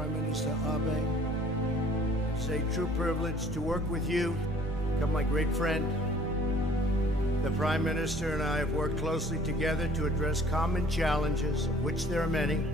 Prime Minister Abe. It's a true privilege to work with you. Become my great friend. The Prime Minister and I have worked closely together to address common challenges, of which there are many,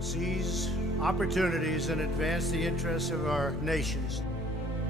seize opportunities, and advance the interests of our nations.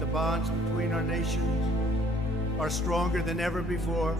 The bonds between our nations are stronger than ever before.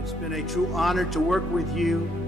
It's been a true honor to work with you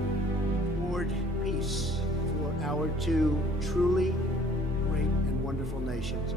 peace for our two truly great and wonderful nations.